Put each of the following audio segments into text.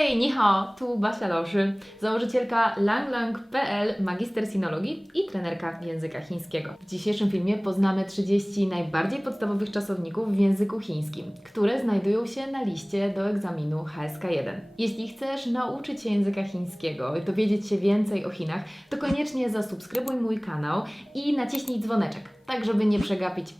Hej, ni hao, tu Basia Loszy, założycielka langlang.pl, magister sinologii i trenerka języka chińskiego. W dzisiejszym filmie poznamy 30 najbardziej podstawowych czasowników w języku chińskim, które znajdują się na liście do egzaminu HSK1. Jeśli chcesz nauczyć się języka chińskiego i dowiedzieć się więcej o Chinach, to koniecznie zasubskrybuj mój kanał i naciśnij dzwoneczek, tak żeby nie przegapić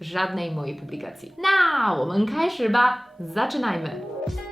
żadnej mojej publikacji. Na, 我们开始吧，zaczynajmy!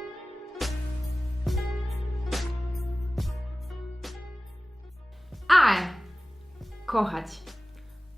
kochać.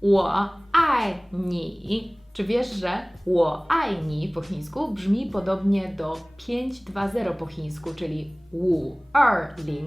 我爱你. Czy wiesz, że 我爱你 po chińsku brzmi podobnie do 520 po chińsku, czyli 520.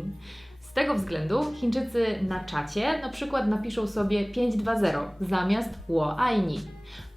Z tego względu Chińczycy na czacie na przykład napiszą sobie 520 zamiast 我爱你.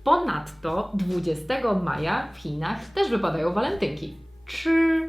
Ponadto 20 maja w Chinach też wypadają walentynki. Czy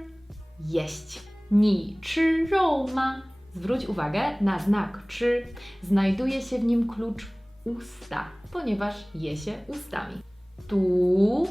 jeść? Ni czy肉吗? Zwróć uwagę na znak czy. Znajduje się w nim klucz usta, ponieważ je się ustami. Tu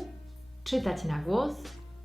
czytać na głos,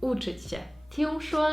uczyć się. 听说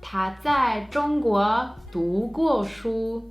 他在中国读过书。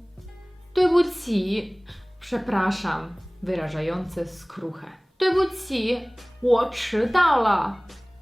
对不起, przepraszam, wyrażające skruchę. 对不起，我迟到了。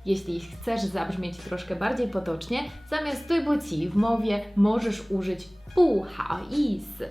Jeśli chcesz zabrzmieć troszkę bardziej potocznie, zamiast 对不起 w mowie możesz użyć 不好意思。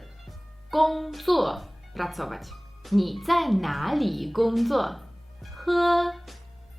工作 pracować. 你在哪里工作？喝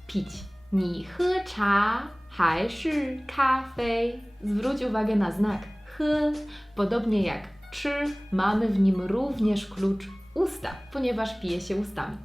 pić. 你喝茶还是咖啡？Zwróć uwagę na znak 喝. Podobnie jak czy, mamy w nim również klucz usta, ponieważ pije się ustami.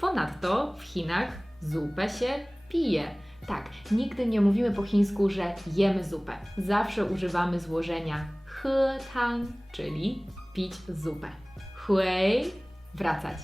Ponadto w Chinach zupę się pije. Tak, nigdy nie mówimy po chińsku, że jemy zupę. Zawsze używamy złożenia he tang, czyli pić zupę. Hui, wracać.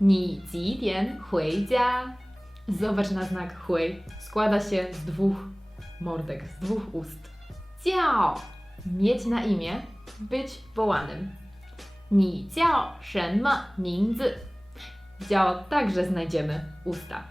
Ni ji dian hui jia. Zobacz na znak hui. Składa się z dwóch mordek, z dwóch ust. Jiao, mieć na imię, być wołanym. Ni jiao shenme mingzi. Jiao także znajdziemy usta.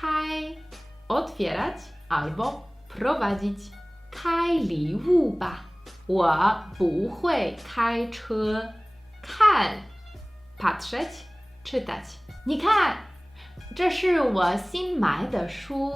Kai otwierać albo prowadzić. Kaj li wu ba. 我不会开车。看 patrzeć, czytać. 你看，这是我新买的书。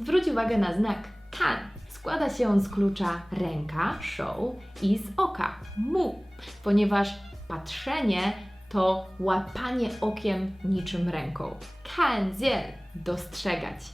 Zwróć uwagę na znak kan. Składa się on z klucza ręka, show i z oka, mu, ponieważ patrzenie to łapanie okiem niczym ręką. 看见 dostrzegać,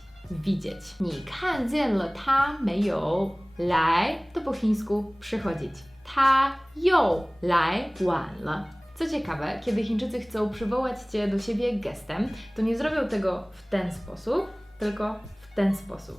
widzieć. 你看见了他没有？来 to po chińsku przychodzić. 他又来晚了。Co ciekawe, kiedy Chińczycy chcą przywołać Cię do siebie gestem, to nie zrobią tego w ten sposób, tylko w ten sposób.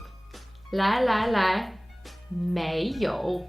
来来来，没有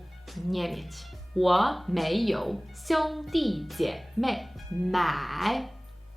nie mieć. 我没有兄弟姐妹。买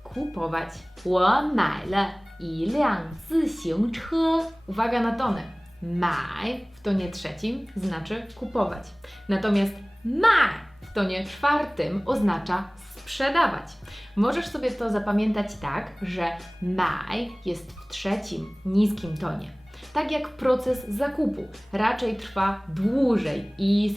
kupować. 我买了 i liang zixing che. Uwaga na tonę. Maj w tonie trzecim znaczy kupować. Natomiast maj w tonie czwartym oznacza sprzedawać. Możesz sobie to zapamiętać tak, że maj jest w trzecim niskim tonie tak jak proces zakupu raczej trwa dłużej i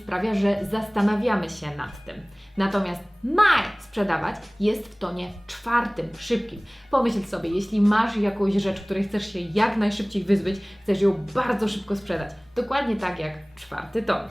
sprawia, że zastanawiamy się nad tym. Natomiast maj sprzedawać jest w tonie czwartym, szybkim. Pomyśl sobie, jeśli masz jakąś rzecz, której chcesz się jak najszybciej wyzbyć, chcesz ją bardzo szybko sprzedać. Dokładnie tak jak czwarty ton.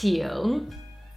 Cię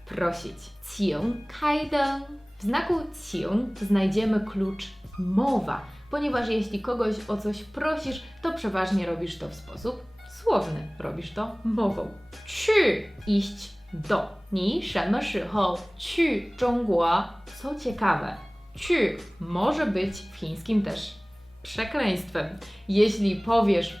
prosić. Cię kajdę. W znaku cię znajdziemy klucz mowa ponieważ jeśli kogoś o coś prosisz, to przeważnie robisz to w sposób słowny. Robisz to mową. 去 iść do. 你什么时候去中国？Co ciekawe, 去 może być w chińskim też przekleństwem. Jeśli powiesz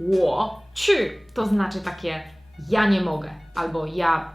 我去, to znaczy takie ja nie mogę albo ja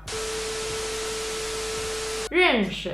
认识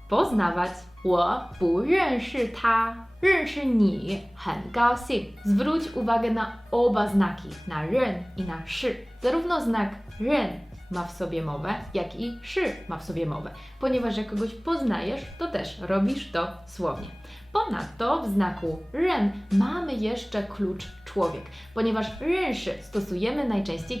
poznawać. 我不认识他，认识你很高兴。Zwróć uwagę na oba znaki, na ren i na szy. Zarówno znak ren ma w sobie mowę, jak i szy ma w sobie mowę, ponieważ jak kogoś poznajesz, to też robisz to słownie. Ponadto w znaku ren mamy jeszcze klucz człowiek, ponieważ renszy stosujemy najczęściej,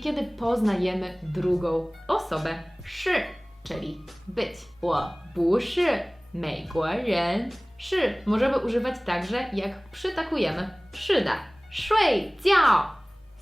kiedy poznajemy drugą osobę. osobę 是 czyli być. 我不是 美国人。是 możemy używać także jak przytakujemy. 是的，睡觉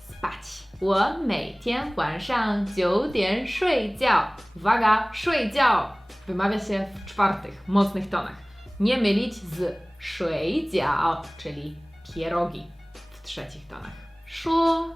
spać. 我每天晚上九点睡觉。Uwaga, 睡觉 wymawia się w czwartych, mocnych tonach. Nie mylić z 水饺, czyli pierogi w trzecich tonach. 说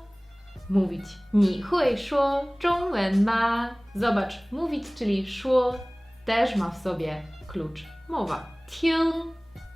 mówić. 你会说中文吗? Zobacz, mówić, czyli 说 też ma w sobie klucz mowa. 听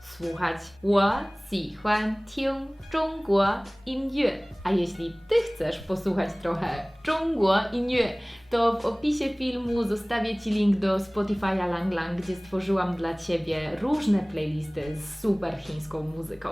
słuchać. 我喜欢听中国音乐. A jeśli Ty chcesz posłuchać trochę 中国音乐, to w opisie filmu zostawię Ci link do Spotify'a Lang Lang, gdzie stworzyłam dla Ciebie różne playlisty z super chińską muzyką.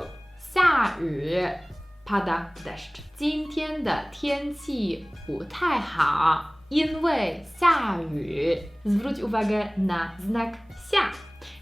下雨 pada deszcz. 今天的天气不太好， 因为下雨。Zwróć uwagę na znak 下.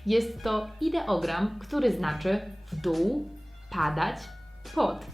Jest to ideogram, który znaczy w dół, padać, pod.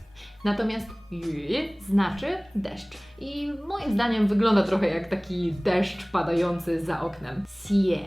Natomiast yu znaczy deszcz. I moim zdaniem wygląda trochę jak taki deszcz padający za oknem. Xie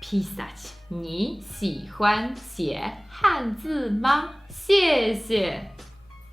pisać. 你喜欢写汉字吗？谢谢。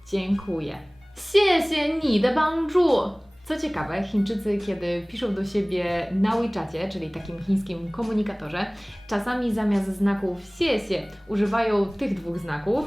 Dziękuję. 谢谢你的帮助。 Co ciekawe, Chińczycy, kiedy piszą do siebie na WeChacie, czyli takim chińskim komunikatorze, czasami zamiast znaków xie używają tych dwóch znaków,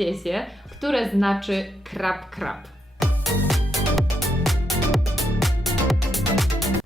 xie które znaczy krap krap.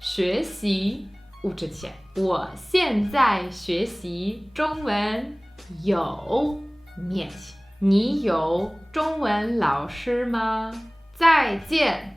学习 uczyć się. 我现在学习中文有 mieć. 你有中文老师吗？再见。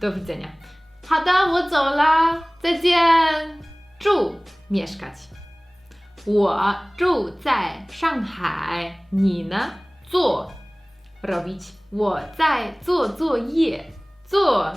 Do widzenia. 好的，我走啦，再见。住 mieszkać. 我住在上海，你呢？做 robić. 我在做作业，做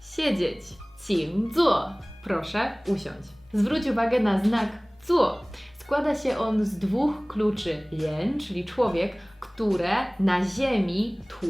siedzieć. 请坐 proszę usiąść. Zwróć uwagę na znak 坐. Składa się on z dwóch kluczy ren, czyli człowiek, które na ziemi tu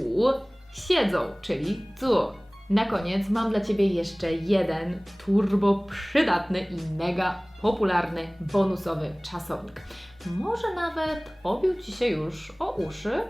siedzą, czyli 坐. Na koniec mam dla Ciebie jeszcze jeden turbo przydatny i mega popularny bonusowy czasownik. Może nawet obił Ci się już o uszy?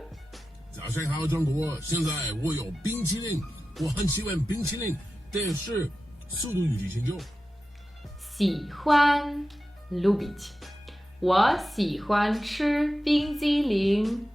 早上好，中国！现在我有冰淇淋，我很喜欢冰淇淋，但是速度与激情就。喜欢 lubić. 我喜欢吃冰激凌。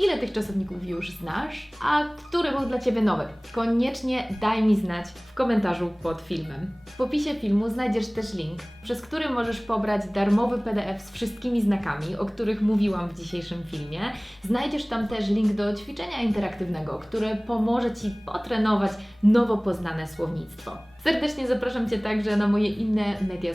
Ile tych czasowników już znasz, a który był dla Ciebie nowy? Koniecznie daj mi znać w komentarzu pod filmem. W opisie filmu znajdziesz też link, przez który możesz pobrać darmowy PDF z wszystkimi znakami, o których mówiłam w dzisiejszym filmie. Znajdziesz tam też link do ćwiczenia interaktywnego, które pomoże Ci potrenować nowo poznane słownictwo. Serdecznie zapraszam Cię także na moje inne media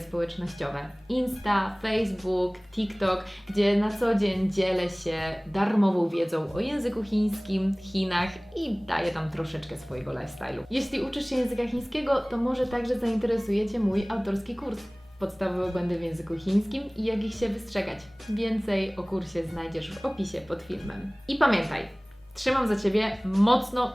społecznościowe: Insta, Facebook, TikTok, gdzie na co dzień dzielę się darmową wiedzą o języku chińskim, Chinach i daję tam troszeczkę swojego lifestyle'u. Jeśli uczysz się języka chińskiego, to może także zainteresuje Cię mój autorski kurs. Podstawowe błędy w języku chińskim i jak ich się wystrzegać. Więcej o kursie znajdziesz w opisie pod filmem. I pamiętaj, Trzymam za Ciebie mocno,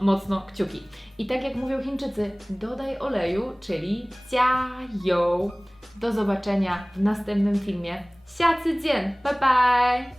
mocno kciuki. I tak jak mówią Chińczycy, dodaj oleju, czyli 加油. Do zobaczenia w następnym filmie. 下次见，拜拜。